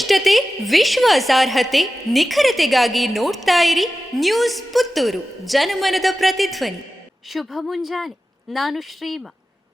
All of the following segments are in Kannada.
ವಸ್ತುನಿಷ್ಠತೆ ವಿಶ್ವಾಸಾರ್ಹತೆ ನಿಖರತೆಗಾಗಿ ನೋಡ್ತಾ ಇರಿ ನ್ಯೂಸ್ ಪುತ್ತೂರು. ಜನಮನದ ಪ್ರತಿಧ್ವನಿ. ಶುಭ ಮುಂಜಾನೆ. ನಾನು ಶ್ರೀಮ.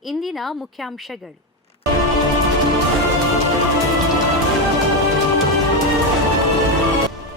ಇಂದಿನ ಮುಖ್ಯಾಂಶಗಳು.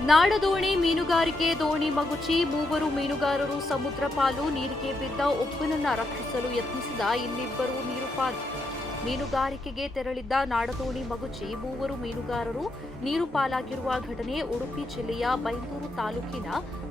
ನಾಡದೋಣಿ ಮೀನುಗಾರಿಕೆ ದೋಣಿ ಮಗುಚಿ ಮೂವರು ಮೀನುಗಾರರು ಸಮುದ್ರ ಪಾಲು ನೀರಿಗೆ ಬಿದ್ದ ಒಬ್ಬನನ್ನ ರಕ್ಷಿಸಲು ಯತ್ನಿಸಿದ ಇನ್ನಿಬ್ಬರು ನೀರು ಮೀನುಗಾರಿಕೆಗೆ ತೆರಳಿದ್ದ ನಾಡದೋಣಿ ಮಗುಚಿ ಮೂವರು ಮೀನುಗಾರರು ನೀರು ಪಾಲಾಗಿರುವ ಘಟನೆ ಉಡುಪಿ ಜಿಲ್ಲೆಯ ಬೈಂದೂರು ತಾಲೂಕಿನ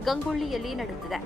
ಗಂಗೊಳ್ಳಿಯಲ್ಲಿ ನಡೆದಿದೆ.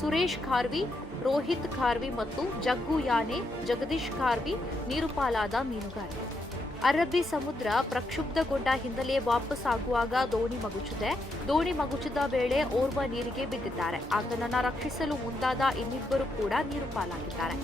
ಸುರೇಶ್ ಖಾರ್ವಿ, ರೋಹಿತ್ ಖಾರ್ವಿ ಮತ್ತು ಜಗ್ಗು ಯಾನೆ, ಜಗದೀಶ್ ಖಾರ್ವಿ ನೀರುಪಾಲಾದ ಮೀನುಗಾರರು ಅರಬ್ಬಿ ಸಮುದ್ರ ಪ್ರಕ್ಷುಬ್ಧಗೊಂಡ ಹಿನ್ನೆಲೆ ವಾಪಸ್ ಆಗುವಾಗ ದೋಣಿ ಮಗುಚಿದೆ ದೋಣಿ ಮಗುಚಿದ ವೇಳೆ ಓರ್ವ ನೀರಿಗೆ ಬಿದ್ದಿದ್ದಾರೆ. ಆತನನ್ನ ರಕ್ಷಿಸಲು ಮುಂದಾದ ಇನ್ನಿಬ್ಬರು ಕೂಡ ನೀರು ಪಾಲಾಗಿದ್ದಾರೆ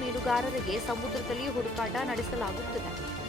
ಮೀನುಗಾರರಿಗೆ ಸಮುದ್ರದಲ್ಲಿ ಹುಡುಕಾಟ ನಡೆಸಲಾಗುತ್ತಿದೆ.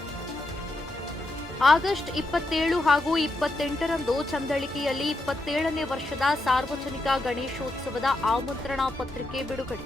ಆಗಸ್ಟ್ ಇಪ್ಪತ್ತೇಳು ಹಾಗೂ ಇಪ್ಪತ್ತೆಂಟರಂದು ಚಂದಳಿಕೆಯಲ್ಲಿ ಇಪ್ಪತ್ತೇಳನೇ ವರ್ಷದ ಸಾರ್ವಜನಿಕ ಗಣೇಶೋತ್ಸವದ ಆಮಂತ್ರಣ ಪತ್ರಿಕೆ ಬಿಡುಗಡೆ.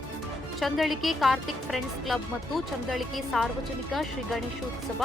ಚಂದಳಿಕೆ ಕಾರ್ತಿಕ್ ಫ್ರೆಂಡ್ಸ್ ಕ್ಲಬ್ ಮತ್ತು ಚಂದಳಿಕೆ ಸಾರ್ವಜನಿಕ ಶ್ರೀ ಗಣೇಶೋತ್ಸವ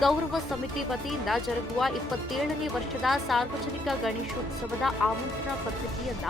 ಗೌರವ ಸಮಿತಿ ವತಿಯಿಂದ ಜರುಗುವ ಇಪ್ಪತ್ತೇಳನೇ ವರ್ಷದ ಸಾರ್ವಜನಿಕ ಗಣೇಶೋತ್ಸವದ ಆಮಂತ್ರಣ ಪತ್ರಿಕೆಯನ್ನ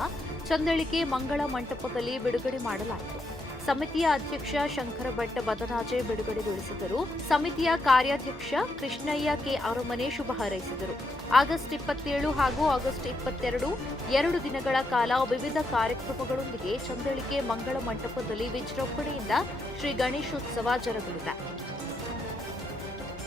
ಚಂದಳಿಕೆ ಮಂಗಳ ಮಂಟಪದಲ್ಲಿ ಬಿಡುಗಡೆ ಮಾಡಲಾಯಿತು. ಸಮಿತಿಯ ಅಧ್ಯಕ್ಷ ಶಂಕರ ಭಟ್ ಬದನಾಜೆ ಬಿಡುಗಡೆಗೊಳಿಸಿದರು. ಸಮಿತಿಯ ಕಾರ್ಯಾಧ್ಯಕ್ಷ ಕೃಷ್ಣಯ್ಯ ಕೆ ಅರಮನೆ ಶುಭ ಹಾರೈಸಿದರು. ಆಗಸ್ಟ್ ಇಪ್ಪತ್ತೇಳು ಹಾಗೂ ಆಗಸ್ಟ್ ಇಪ್ಪತ್ತೆರಡು, ಎರಡು ದಿನಗಳ ಕಾಲ ವಿವಿಧ ಕಾರ್ಯಕ್ರಮಗಳೊಂದಿಗೆ ಚಂದಳಿಕೆ ಮಂಗಳ ಮಂಟಪದಲ್ಲಿ ವಿಜೃಂಭಣೆಯಿಂದ ಶ್ರೀ ಗಣೇಶೋತ್ಸವ ಜರುಗಲಿದೆ.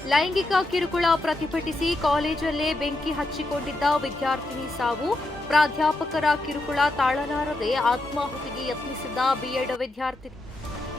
ಲೈಂಗಿಕ ಕಿರುಕುಳ ಪ್ರತಿಭಟಿಸಿ ಕಾಲೇಜಲ್ಲೇ ಬೆಂಕಿ ಹಚ್ಚಿಕೊಂಡಿದ್ದ ವಿದ್ಯಾರ್ಥಿನಿ ಸಾವು. ಪ್ರಾಧ್ಯಾಪಕರ ಕಿರುಕುಳ ತಾಳಲಾರದೆ ಆತ್ಮಾಹುತಿಗೆ ಯತ್ನಿಸಿದ ಬಿಎಡ್ ವಿದ್ಯಾರ್ಥಿನಿ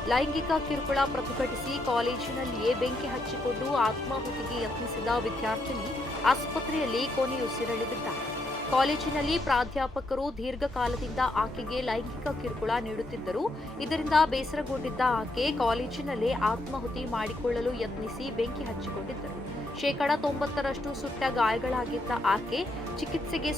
ಲೈಂಗಿಕ ಕಿರುಕುಳ ಪ್ರತಿಭಟಿಸಿ ಕಾಲೇಜಿನಲ್ಲಿಯೇ ಬೆಂಕಿ ಹಚ್ಚಿಕೊಂಡು ಆತ್ಮಾಹುತಿಗೆ ಯತ್ನಿಸಿದ ವಿದ್ಯಾರ್ಥಿನಿ ಆಸ್ಪತ್ರೆಯಲ್ಲಿ ಕೊನೆಯುಸಿರೆಳೆದಿದ್ದಾರೆ ಕಾಲೇಜಿನಲ್ಲಿ ಪ್ರಾಧ್ಯಾಪಕರು ದೀರ್ಘಕಾಲದಿಂದ ಆಕೆಗೆ ಲೈಂಗಿಕ ಕಿರುಕುಳ ನೀಡುತ್ತಿದ್ದರು. ಇದರಿಂದ ಬೇಸರಗೊಂಡಿದ್ದ ಆಕೆ ಕಾಲೇಜಿನಲ್ಲೇ ಆತ್ಮಾಹುತಿ ಮಾಡಿಕೊಳ್ಳಲು ಯತ್ನಿಸಿ ಬೆಂಕಿ ಹಚ್ಚಿಕೊಂಡಿದ್ದರು. ಶೇಕಡ ತೊಂಬತ್ತರಷ್ಟು ಸುಟ್ಟ ಗಾಯಗಳಾಗಿದ್ದ ಆಕೆ ಚಿಕಿತ್ಸೆಗೆ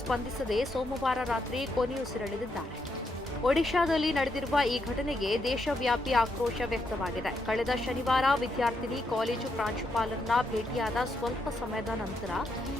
ಸ್ಪಂದಿಸದೆ ಸೋಮವಾರ ರಾತ್ರಿ ಕೊನೆಯುಸಿರೆಳೆದಿದ್ದಾರೆ. ಒಡಿಶಾದಲ್ಲಿ ನಡೆದಿರುವ ಈ ಘಟನೆಗೆ ದೇಶವ್ಯಾಪಿ ಆಕ್ರೋಶ ವ್ಯಕ್ತವಾಗಿದೆ. ಕಳೆದ ಶನಿವಾರ ವಿದ್ಯಾರ್ಥಿನಿ ಕಾಲೇಜು ಪ್ರಾಂಶುಪಾಲರನ್ನ ಭೇಟಿಯಾದ ಸ್ವಲ್ಪ ಸಮಯದ ನಂತರ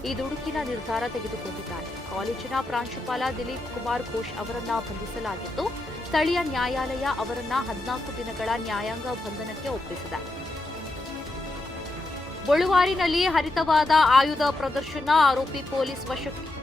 ಈ ದುಡುಕಿನ ನಿರ್ಧಾರ ತೆಗೆದುಕೊಂಡಿದ್ದಾರೆ ಕಾಲೇಜಿನ ಪ್ರಾಂಶುಪಾಲ ದಿಲೀಪ್ ಕುಮಾರ್ ಘೋಷ್ ಅವರನ್ನ ಬಂಧಿಸಲಾಗಿದ್ದು, ಸ್ಥಳೀಯ ನ್ಯಾಯಾಲಯ ಅವರನ್ನ ಹದಿನಾಲ್ಕು ದಿನಗಳ ನ್ಯಾಯಾಂಗ ಬಂಧನಕ್ಕೆ ಒಪ್ಪಿಸಿದೆ. ಬಳುವಾರಿನಲ್ಲಿ ಹರಿತವಾದ ಆಯುಧ ಪ್ರದರ್ಶನ ಆರೋಪಿ ಪೊಲೀಸ್ ವಶಕ್ಕೆ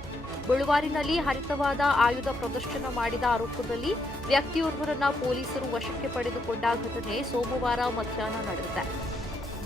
ಬಳುವಾರಿನಲ್ಲಿ ಹರಿತವಾದ ಆಯುಧ ಪ್ರದರ್ಶನ ಮಾಡಿದ ಆರೋಪದಲ್ಲಿ ವ್ಯಕ್ತಿಯೋರ್ವರನ್ನ ಪೊಲೀಸರು ವಶಕ್ಕೆ ಪಡೆದುಕೊಂಡ ಘಟನೆ ಸೋಮವಾರ ಮಧ್ಯಾಹ್ನ ನಡೆದಿದೆ.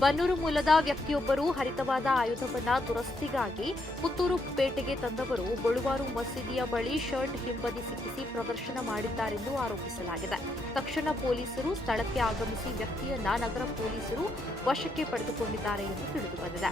ಬನ್ನೂರು ಮೂಲದ ವ್ಯಕ್ತಿಯೊಬ್ಬರು ಹರಿತವಾದ ಆಯುಧವನ್ನ ದುರಸ್ತಿಗಾಗಿ ಪುತ್ತೂರು ಪೇಟೆಗೆ ತಂದವರು ಬಳುವಾರು ಮಸೀದಿಯ ಬಳಿ ಶರ್ಟ್ ಹಿಂಬದಿ ಸಿಕ್ಕಿಸಿ ಪ್ರದರ್ಶನ ಮಾಡಿದ್ದಾರೆಂದು ಆರೋಪಿಸಲಾಗಿದೆ. ತಕ್ಷಣ ಪೊಲೀಸರು ಸ್ಥಳಕ್ಕೆ ಆಗಮಿಸಿ ವ್ಯಕ್ತಿಯನ್ನ ನಗರ ಪೊಲೀಸರು ವಶಕ್ಕೆ ಪಡೆದುಕೊಂಡಿದ್ದಾರೆ ಎಂದು ತಿಳಿದುಬಂದಿದೆ.